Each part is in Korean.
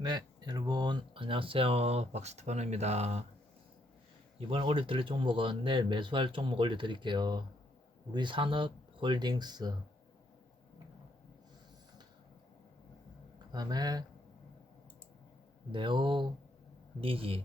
네, 여러분 안녕하세요. 박스테반입니다. 이번 올려드릴 종목은 내일 매수할 종목 올려드릴게요. 우리 산업 홀딩스. 그 다음에 네오 리지.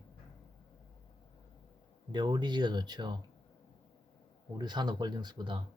네오 리지가 좋죠. 우리 산업 홀딩스보다.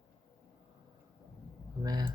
그 다음에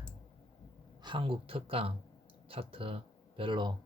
한국 특강 차트 별로.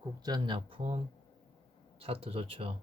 국전약품 차트 좋죠.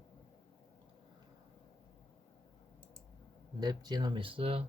넵지노미스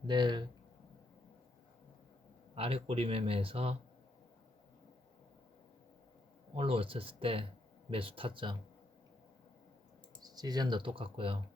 내일 아래 꼬리 매매에서 올라왔을 때 매수 타점 시즌도 똑같고요.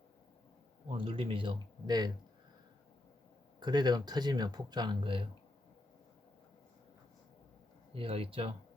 오늘 눌림이죠. 내일 그래대감 터지면 폭주하는 거예요. 이해가 있죠?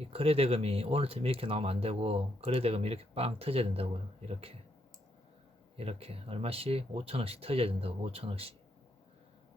이 거래 대금이 오늘쯤 이렇게 나오면 안 되고 거래 대금이 이렇게 빵 터져야 된다고요. 이렇게. 이렇게. 얼마씩? 5천억씩 터져야 된다고. 5천억씩.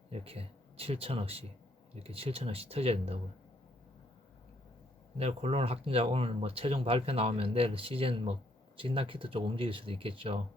이렇게. 7천억씩. 이렇게 7천억씩 터져야 된다고요. 내일 콜론 확진자 오늘 뭐 최종 발표 나오면 내일 시즌 뭐 진단 키트 쪽 움직일 수도 있겠죠.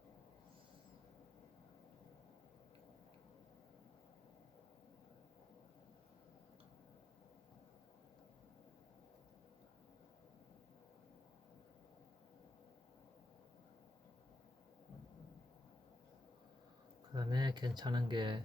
그 다음에 괜찮은 게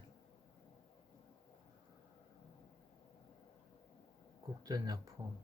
국전약품.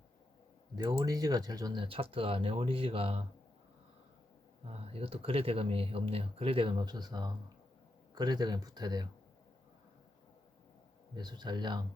네오리지가 제일 좋네요 차트가. 네오리지가 아, 이것도 거래 대금이 없네요. 거래 대금이 없어서 거래 대금이 붙어야 돼요. 매수 잔량.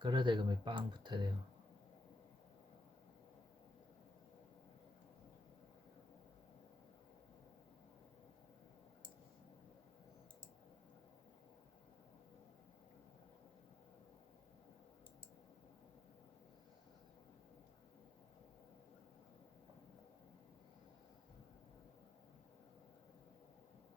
거래 대금이 빵 붙어야 돼요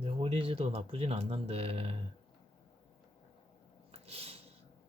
네오리지도 나쁘진 않는데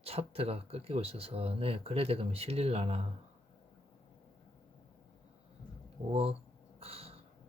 차트가 꺾이고 있어서 네 거래 대금이 실릴라나. 5억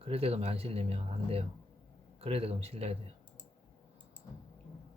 거래 대금이 안 실리면 안 돼요. 거래 대금 실려야 돼요.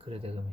거래 대금이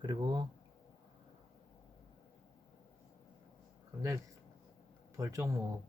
그리고 내일 벌종목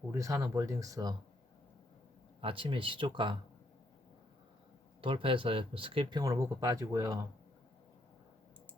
우리 사는 볼딩스. 아침에 시초가 돌파해서 스케이핑으로 먹고 빠지고요.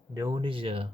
레오니즈.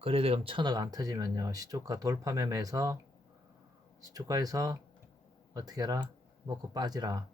거래대금 천억 안 터지면요. 시초가 돌파 매매해서 시초가에서 어떻게 해라? 먹고 빠지라.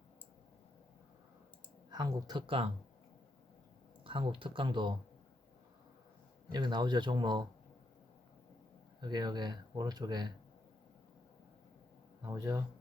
한국 특강. 한국 특강도. 여기 나오죠 종목 여기 여기 오른쪽에. 나오죠?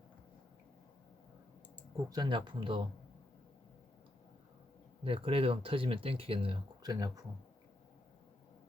국전약품도. 네 그래도 터지면 땡기겠네요 국전약품.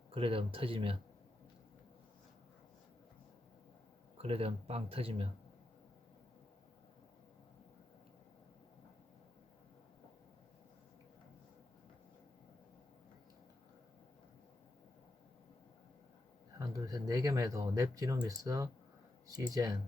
그래도 터지면. 그래도 빵 터지면 한, 둘, 셋, 네 개만 해도 넵지노미스, 시젠,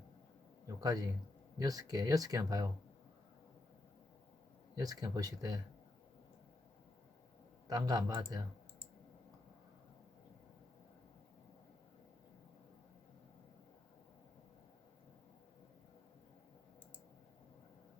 요까지 여섯 개, 여섯 개만 봐요. 여섯 개만 보시되 딴 거 안 봐도 돼요.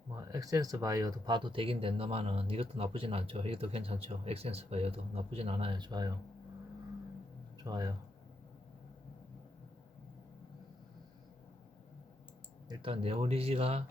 뭐 엑센스 바이어도 봐도 되긴 된다마는 이것도 나쁘진 않죠. 이것도 괜찮죠. 엑센스 바이어도 나쁘진 않아요. 좋아요. 좋아요. 일단 네오리지가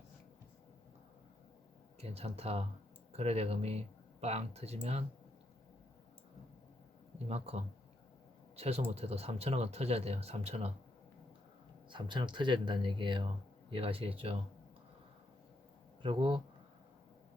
괜찮다. 거래대금이 빵 터지면 이만큼 최소 못해도 3천억은 터져야 돼요. 3천억. 3천억 터져야 된다는 얘기예요. 이해가시겠죠? 그리고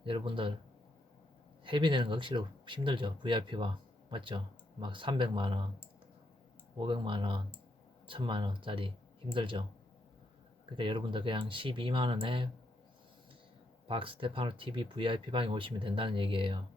여러분들 회비 내는 거 확실히 힘들죠. VIP방 맞죠? 막 300만 원, 500만 원, 1000만 원짜리 힘들죠. 그러니까 여러분들 그냥 12만 원에 박스테파노 TV VIP 방에 오시면 된다는 얘기예요.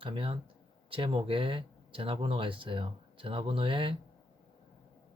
가면 제목에 전화번호가 있어요. 전화번호에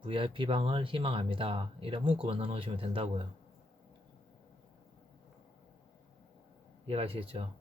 VIP 방을 희망합니다. 이런 문구만 넣어놓으시면 된다고요. 이해가시겠죠?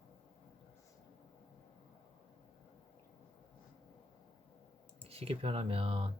쉽게 표현하면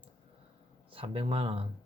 300만원,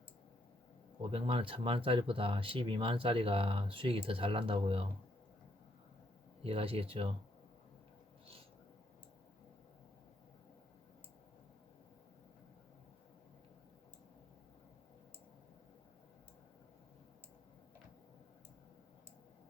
500만원, 1000만원짜리보다 12만원짜리가 수익이 더 잘 난다고요. 이해가시겠죠?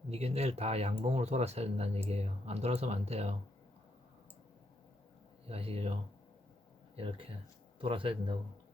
이게 내일 다 양봉으로 돌아서야 된다는 얘기예요. 안 돌아서면 안 돼요. 이해가시죠? 이렇게 돌아서야 된다고.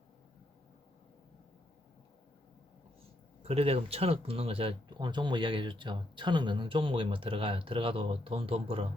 거래대금 천억 붙는 거 제가 오늘 종목 이야기 해줬죠. 천억 넣는 종목에만 들어가요. 들어가도 돈 돈 벌어.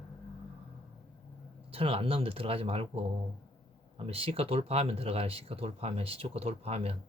천억 안 넣는데 들어가지 말고 시가 돌파하면 들어가요. 시가 돌파하면 시초가 돌파하면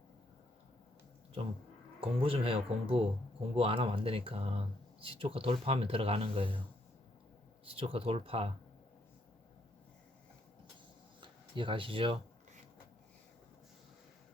좀 공부 좀 해요. 공부 공부 안 하면 안 되니까 시초가 돌파하면 들어가는 거예요. 시초가 돌파 이해 가시죠?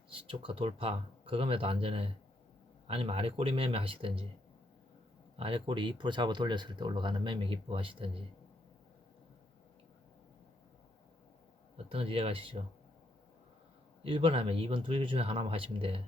시초가 돌파 그거에도 안전해. 아니면 아래 꼬리 매매 하시든지 아래 꼬리 2% 잡아 돌렸을 때 올라가는 매매 기부 하시든지. 어떤 건지 이해가시죠? 1번 하면 2번 둘 중에 하나만 하시면 돼.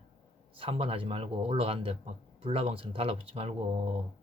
3번 하지 말고 올라가는데 막 불나방처럼 달라붙지 말고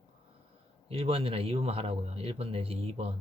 1번이나 2번만 하라고요. 1번 내지 2번.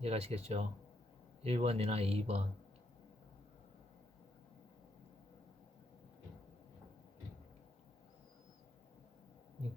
이해가시겠죠? 1번이나 2번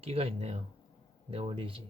끼가 있네요. 네올리지.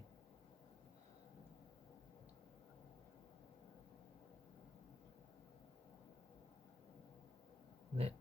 네,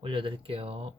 올려드릴게요.